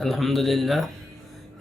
আলহামদুলিল্লাহ।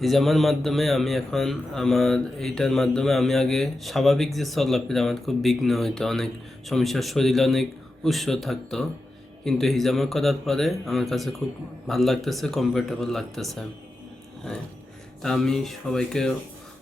হিজামার মাধ্যমে আমি এখন আমার, এইটার মাধ্যমে আমি আগে স্বাভাবিক যে চলাফেরা আমার খুব বিঘ্ন হইতো, অনেক সমস্যা শরীর অনেক উৎস থাকতো। কিন্তু হিজামা করার পরে আমার কাছে খুব ভালো লাগতেছে কমফোর্টেবল লাগতেছে। হ্যাঁ তা আমি সবাইকে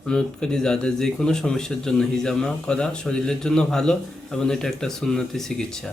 অনুরোধ করি যাদের যে কোনো সমস্যার জন্য হিজামা করা শরীরের জন্য ভালো এবং এটা একটা সুন্নতি চিকিৎসা।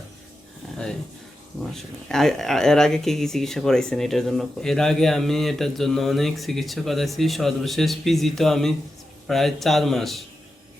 হ্যাঁ এর আগে কি কি চিকিৎসা করাইছেন এটার জন্য? এর আগে আমি এটার জন্য অনেক চিকিৎসা করাইছি। সর্বশেষ পিজিতে আমি প্রায় চার মাস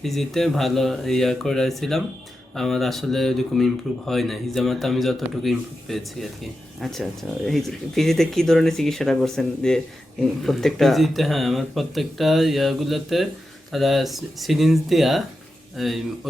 পিজিতে ভালো ইয়া করাইছিলাম। আমার আসলে ওইরকম ইমপ্রুভ হয় না হিজামাতে আমি যতটুকু ইমপ্রুভ পেয়েছি আর কি। আচ্ছা আচ্ছা। এই পিজিতে কি ধরনের চিকিৎসাটা করছেন? যে প্রত্যেকটা পিজিতে হ্যাঁ আমার প্রত্যেকটা ইয়াগুলোতে তারা সিরিঞ্জ দিয়া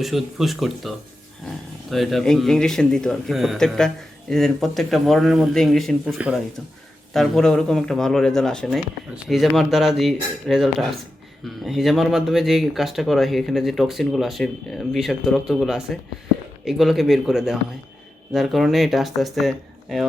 ওষুধ ফুস করতো। তো এটা ইংলিশন দিত আর কি। হ্যাঁ, প্রত্যেকটা প্রত্যেকটা বর্ণের মধ্যে ইংলিশন পুশ করা দিত তারপরে ওরকম একটা ভালো রেজাল্ট আসে নাই। হিজামার দ্বারা যে রেজাল্টটা আসে। হিজামার মাধ্যমে যে কাজটা করা হয় এখানে যে টক্সিনগুলো আসে বিষাক্ত রক্তগুলো আছে এগুলোকে বের করে দেওয়া হয়। যার কারণে এটা আস্তে আস্তে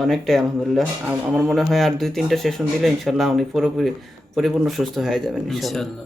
অনেকটাই আলহামদুলিল্লাহ। আমার মনে হয় আর দুই তিনটা সেশন দিলে ইনশাল্লাহ উনি পুরোপুরি পরিপূর্ণ সুস্থ হয়ে যাবেন ইনশাল্লাহ।